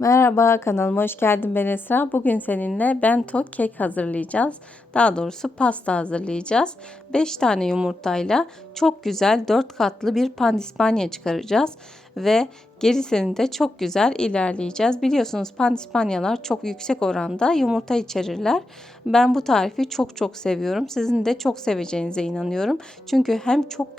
Merhaba kanalıma hoş geldin ben Esra. Bugün seninle bento kek hazırlayacağız. Daha doğrusu pasta hazırlayacağız. 5 tane yumurtayla çok güzel 4 katlı bir pandispanya çıkaracağız. Ve gerisini de çok güzel ilerleyeceğiz. Biliyorsunuz pandispanyalar çok yüksek oranda yumurta içerirler. Ben bu tarifi çok çok seviyorum. Sizin de çok seveceğinize inanıyorum. Çünkü hem çok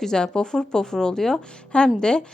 güzel pofur pofur oluyor hem de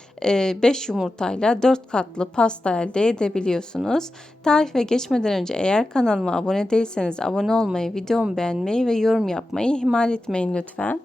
5 yumurtayla 4 katlı pasta elde edebiliyorsunuz. Tarife geçmeden önce eğer kanalıma abone değilseniz abone olmayı, videomu beğenmeyi ve yorum yapmayı ihmal etmeyin lütfen.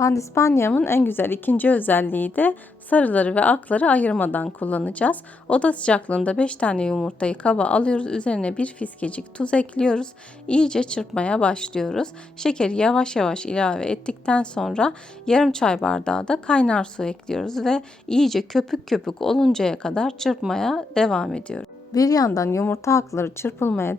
Pandispanyamın en güzel ikinci özelliği de sarıları ve akları ayırmadan kullanacağız. Oda sıcaklığında 5 tane yumurtayı kaba alıyoruz. Üzerine bir fiskecik tuz ekliyoruz. İyice çırpmaya başlıyoruz. Şekeri yavaş yavaş ilave ettikten sonra yarım çay bardağı da kaynar su ekliyoruz ve iyice köpük köpük oluncaya kadar çırpmaya devam ediyoruz. Bir yandan yumurta akları çırpılmaya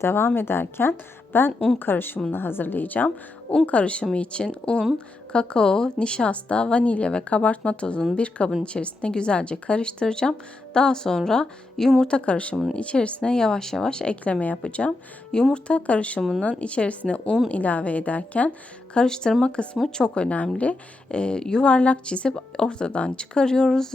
devam ederken ben un karışımını hazırlayacağım. Un karışımı için un, kakao, nişasta, vanilya ve kabartma tozunu bir kabın içerisine güzelce karıştıracağım. Daha sonra yumurta karışımının içerisine yavaş yavaş ekleme yapacağım. Yumurta karışımının içerisine un ilave ederken karıştırma kısmı çok önemli. E, yuvarlak çizip ortadan çıkarıyoruz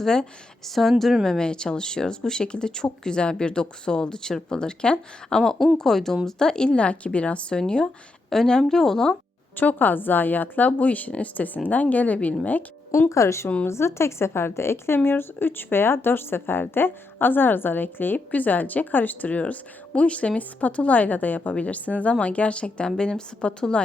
ve söndürmemeye çalışıyoruz. Bu şekilde çok güzel bir dokusu oldu çırpılırken. Ama un koyduğumuzda illaki biraz sönüyor. Önemli olan çok az zayiatla bu işin üstesinden gelebilmek. Un karışımımızı tek seferde eklemiyoruz. 3 veya 4 seferde azar azar ekleyip güzelce karıştırıyoruz. Bu işlemi spatula ile de yapabilirsiniz ama gerçekten benim spatula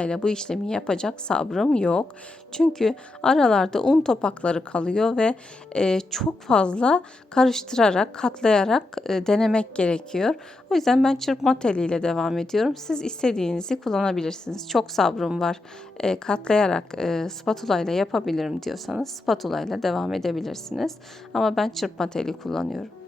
ile bu işlemi yapacak sabrım yok. Çünkü aralarda un topakları kalıyor ve e, çok fazla karıştırarak, katlayarak e, denemek gerekiyor. O yüzden ben çırpma teliyle devam ediyorum. Siz istediğinizi kullanabilirsiniz. Çok sabrım var. E, katlayarak e, spatula ile yapabilirim diyorsanız spatula ile devam edebilirsiniz. Ama ben çırpma teli kullanıyorum.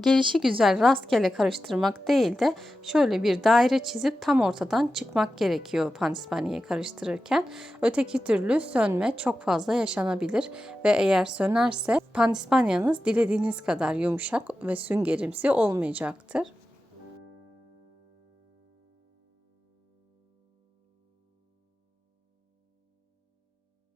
Gelişi güzel rastgele karıştırmak değil de şöyle bir daire çizip tam ortadan çıkmak gerekiyor pandispanyayı karıştırırken. Öteki türlü sönme çok fazla yaşanabilir ve eğer sönerse pandispanyanız dilediğiniz kadar yumuşak ve süngerimsi olmayacaktır.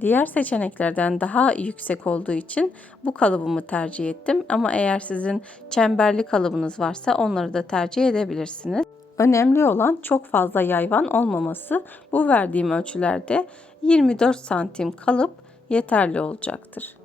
Diğer seçeneklerden daha yüksek olduğu için bu kalıbımı tercih ettim. Ama eğer sizin çemberli kalıbınız varsa onları da tercih edebilirsiniz. Önemli olan çok fazla yayvan olmaması. Bu verdiğim ölçülerde 24 santim kalıp yeterli olacaktır.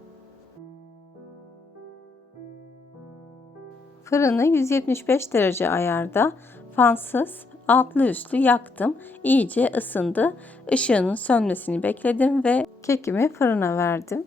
Fırını 175 derece ayarda fansız altlı üstlü yaktım. İyice ısındı. Işığının sönmesini bekledim ve kekimi fırına verdim.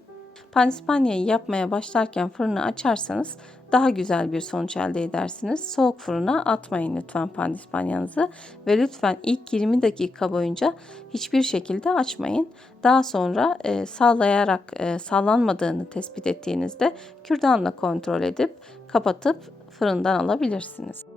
Pandispanyayı yapmaya başlarken fırını açarsanız daha güzel bir sonuç elde edersiniz. Soğuk fırına atmayın lütfen pandispanyanızı ve lütfen ilk 20 dakika boyunca hiçbir şekilde açmayın. Daha sonra e, sallayarak e, sallanmadığını tespit ettiğinizde kürdanla kontrol edip kapatıp fırından alabilirsiniz.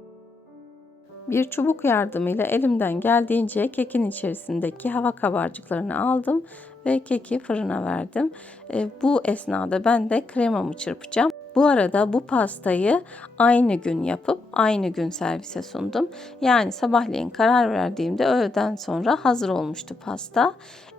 Bir çubuk yardımıyla elimden geldiğince kekin içerisindeki hava kabarcıklarını aldım ve keki fırına verdim. E, bu esnada ben de kremamı çırpacağım. Bu arada bu pastayı aynı gün yapıp aynı gün servise sundum. Yani sabahleyin karar verdiğimde öğleden sonra hazır olmuştu pasta.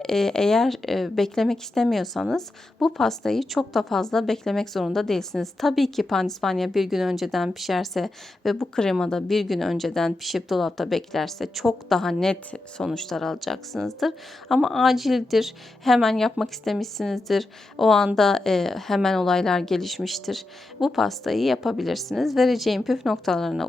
E, eğer e, beklemek istemiyorsanız bu pastayı çok da fazla beklemek zorunda değilsiniz. Tabii ki pandispanya bir gün önceden pişerse ve bu kremada bir gün önceden pişip dolapta beklerse çok daha net sonuçlar alacaksınızdır. Ama acildir, hemen yapmak istemişsinizdir, o anda e, hemen olaylar gelişmiştir. Bu pastayı yapabilirsiniz. Vereceğim püf noktalarına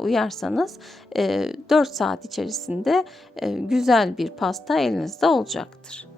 uyarsanız e, 4 saat içerisinde e, güzel bir pasta elinizde olacaktır.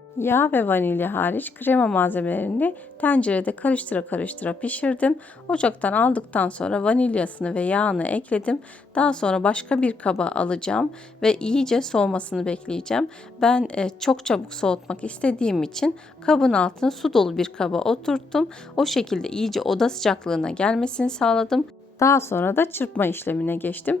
Yağ ve vanilya hariç krema malzemelerini tencerede karıştıra karıştıra pişirdim. Ocaktan aldıktan sonra vanilyasını ve yağını ekledim. Daha sonra başka bir kaba alacağım ve iyice soğumasını bekleyeceğim. Ben e, çok çabuk soğutmak istediğim için kabın altına su dolu bir kaba oturttum. O şekilde iyice oda sıcaklığına gelmesini sağladım. Daha sonra da çırpma işlemine geçtim.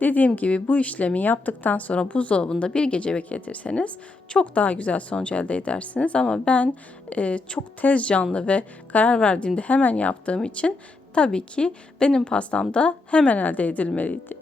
Dediğim gibi bu işlemi yaptıktan sonra buzdolabında bir gece bekletirseniz çok daha güzel sonuç elde edersiniz. Ama ben e, çok tez canlı ve karar verdiğimde hemen yaptığım için tabii ki benim pastamda hemen elde edilmeliydi.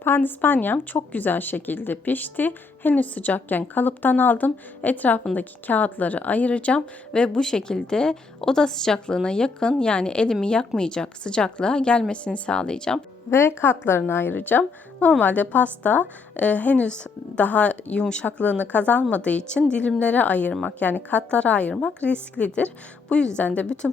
Pandispanyam çok güzel şekilde pişti. Henüz sıcakken kalıptan aldım. Etrafındaki kağıtları ayıracağım ve bu şekilde oda sıcaklığına yakın yani elimi yakmayacak sıcaklığa gelmesini sağlayacağım ve katlarını ayıracağım. Normalde pasta e, henüz daha yumuşaklığını kazanmadığı için dilimlere ayırmak yani katlara ayırmak risklidir. Bu yüzden de bütün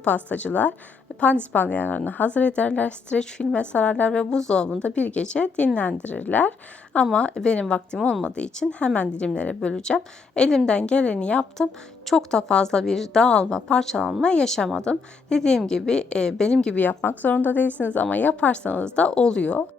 pastacılar pandispanyalarını hazır ederler, streç filme sararlar ve buzdolabında bir gece dinlendirirler. Ama benim vaktim olmadığı için hemen dilimlere böleceğim. Elimden geleni yaptım. Çok da fazla bir dağılma, parçalanma yaşamadım. Dediğim gibi e, benim gibi yapmak zorunda değilsiniz ama yaparsanız da oluyor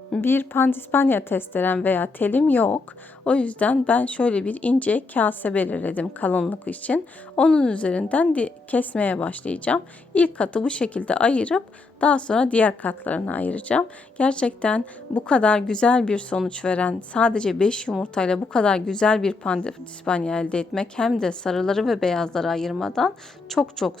bir pandispanya testerem veya telim yok. O yüzden ben şöyle bir ince kase belirledim kalınlık için. Onun üzerinden kesmeye başlayacağım. İlk katı bu şekilde ayırıp daha sonra diğer katlarını ayıracağım. Gerçekten bu kadar güzel bir sonuç veren sadece 5 yumurtayla bu kadar güzel bir pandispanya elde etmek hem de sarıları ve beyazları ayırmadan çok çok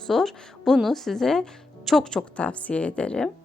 zor. Bunu size çok çok tavsiye ederim.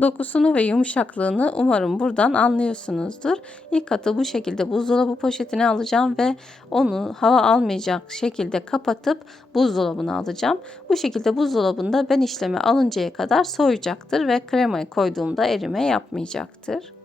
Dokusunu ve yumuşaklığını umarım buradan anlıyorsunuzdur. İlk katı bu şekilde buzdolabı poşetine alacağım ve onu hava almayacak şekilde kapatıp buzdolabına alacağım. Bu şekilde buzdolabında ben işlemi alıncaya kadar soğuyacaktır ve kremayı koyduğumda erime yapmayacaktır.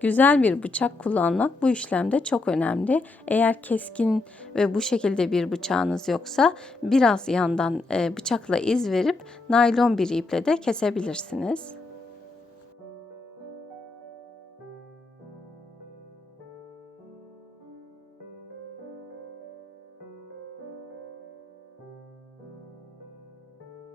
Güzel bir bıçak kullanmak bu işlemde çok önemli. Eğer keskin ve bu şekilde bir bıçağınız yoksa biraz yandan e, bıçakla iz verip naylon bir iple de kesebilirsiniz.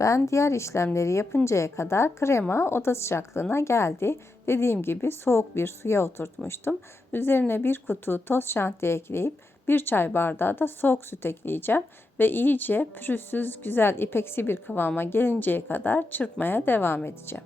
Ben diğer işlemleri yapıncaya kadar krema oda sıcaklığına geldi. Dediğim gibi soğuk bir suya oturtmuştum. Üzerine bir kutu toz şantiye ekleyip Bir çay bardağı da soğuk süt ekleyeceğim ve iyice pürüzsüz güzel ipeksi bir kıvama gelinceye kadar çırpmaya devam edeceğim.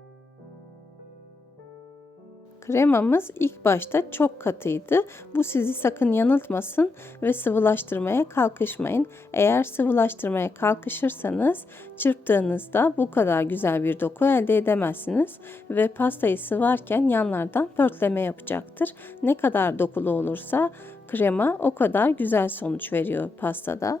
Kremamız ilk başta çok katıydı. Bu sizi sakın yanıltmasın ve sıvılaştırmaya kalkışmayın. Eğer sıvılaştırmaya kalkışırsanız çırptığınızda bu kadar güzel bir doku elde edemezsiniz ve pastayı sıvarken yanlardan pörtleme yapacaktır. Ne kadar dokulu olursa krema o kadar güzel sonuç veriyor pastada.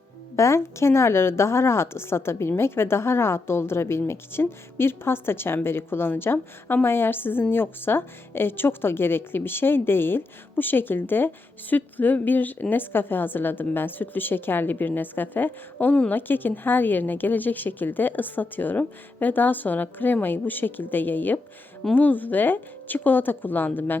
Ben kenarları daha rahat ıslatabilmek ve daha rahat doldurabilmek için bir pasta çemberi kullanacağım. Ama eğer sizin yoksa e, çok da gerekli bir şey değil. Bu şekilde sütlü bir Nescafe hazırladım ben. Sütlü şekerli bir Nescafe. Onunla kekin her yerine gelecek şekilde ıslatıyorum ve daha sonra kremayı bu şekilde yayıp muz ve çikolata kullandım ben.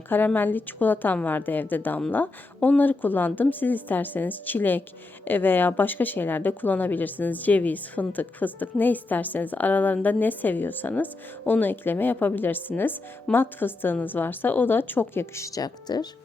Karamelli çikolatam vardı evde damla. Onları kullandım. Siz isterseniz çilek e, veya başka şeyler de kullanabilirsiniz. Ceviz, fındık, fıstık ne isterseniz aralarında ne seviyorsanız onu ekleme yapabilirsiniz. Mat fıstığınız varsa o da çok yakışacaktır.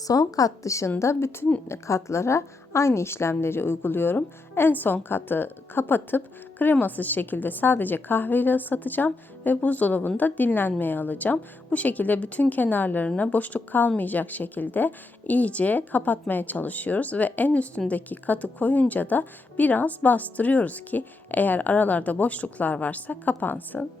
Son kat dışında bütün katlara aynı işlemleri uyguluyorum. En son katı kapatıp kremasız şekilde sadece kahveyle ıslatacağım ve buzdolabında dinlenmeye alacağım. Bu şekilde bütün kenarlarına boşluk kalmayacak şekilde iyice kapatmaya çalışıyoruz ve en üstündeki katı koyunca da biraz bastırıyoruz ki eğer aralarda boşluklar varsa kapansın.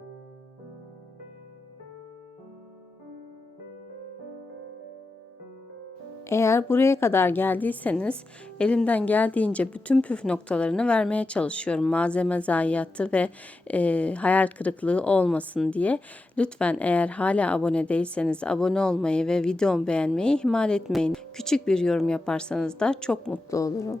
Eğer buraya kadar geldiyseniz elimden geldiğince bütün püf noktalarını vermeye çalışıyorum. Malzeme zayiatı ve e, hayal kırıklığı olmasın diye. Lütfen eğer hala abone değilseniz abone olmayı ve videomu beğenmeyi ihmal etmeyin. Küçük bir yorum yaparsanız da çok mutlu olurum.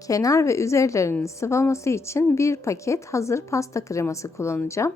Kenar ve üzerlerinin sıvaması için bir paket hazır pasta kreması kullanacağım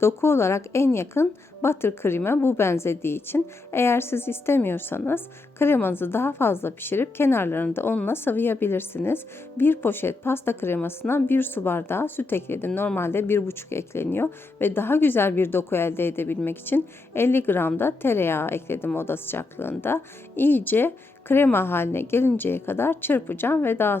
doku olarak en yakın buttercream'e bu benzediği için eğer siz istemiyorsanız kremanızı daha fazla pişirip kenarlarını da onunla sıvayabilirsiniz. Bir poşet pasta kremasına bir su bardağı süt ekledim. Normalde 1,5 ekleniyor ve daha güzel bir doku elde edebilmek için 50 gram da tereyağı ekledim oda sıcaklığında. İyice krema haline gelinceye kadar çırpacağım ve daha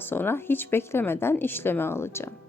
sonra hiç beklemeden işleme alacağım.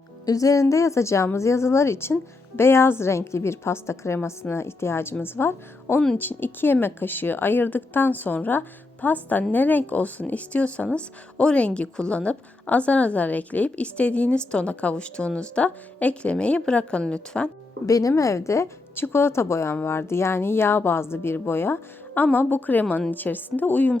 Üzerinde yazacağımız yazılar için beyaz renkli bir pasta kremasına ihtiyacımız var. Onun için 2 yemek kaşığı ayırdıktan sonra pasta ne renk olsun istiyorsanız o rengi kullanıp azar azar ekleyip istediğiniz tona kavuştuğunuzda eklemeyi bırakın lütfen. Benim evde çikolata boyam vardı yani yağ bazlı bir boya ama bu kremanın içerisinde uyum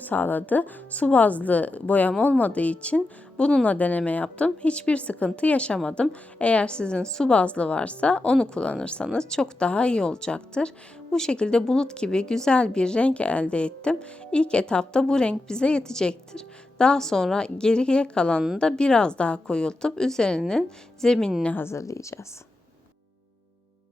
sağladı. Su bazlı boyam olmadığı için bununla deneme yaptım. Hiçbir sıkıntı yaşamadım. Eğer sizin su bazlı varsa onu kullanırsanız çok daha iyi olacaktır. Bu şekilde bulut gibi güzel bir renk elde ettim. İlk etapta bu renk bize yetecektir. Daha sonra geriye kalanını da biraz daha koyultup üzerinin zeminini hazırlayacağız.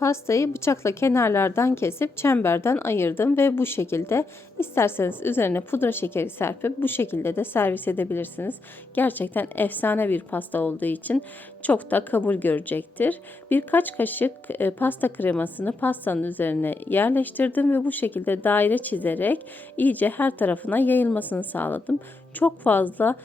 Pastayı bıçakla kenarlardan kesip çemberden ayırdım ve bu şekilde isterseniz üzerine pudra şekeri serpip bu şekilde de servis edebilirsiniz. Gerçekten efsane bir pasta olduğu için çok da kabul görecektir. Birkaç kaşık e, pasta kremasını pastanın üzerine yerleştirdim ve bu şekilde daire çizerek iyice her tarafına yayılmasını sağladım. Çok fazla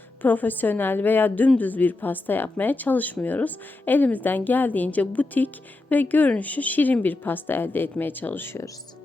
profesyonel veya dümdüz bir pasta yapmaya çalışmıyoruz. Elimizden geldiğince butik ve görünüşü şirin bir pasta elde etmeye çalışıyoruz.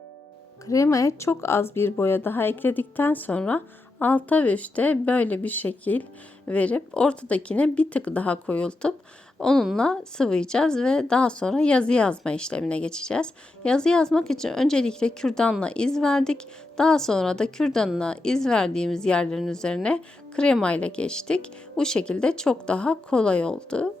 Kremaya çok az bir boya daha ekledikten sonra alta ve üstte böyle bir şekil verip ortadakine bir tık daha koyultup onunla sıvayacağız ve daha sonra yazı yazma işlemine geçeceğiz. Yazı yazmak için öncelikle kürdanla iz verdik. Daha sonra da kürdanla iz verdiğimiz yerlerin üzerine krema ile geçtik. Bu şekilde çok daha kolay oldu.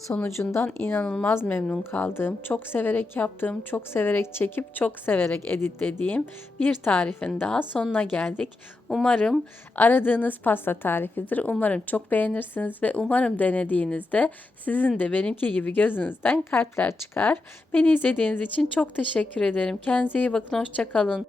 Sonucundan inanılmaz memnun kaldığım, çok severek yaptığım, çok severek çekip çok severek editlediğim bir tarifin daha sonuna geldik. Umarım aradığınız pasta tarifidir. Umarım çok beğenirsiniz ve umarım denediğinizde sizin de benimki gibi gözünüzden kalpler çıkar. Beni izlediğiniz için çok teşekkür ederim. Kendinize iyi bakın, hoşçakalın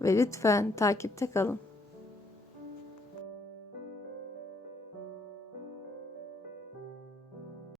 ve lütfen takipte kalın.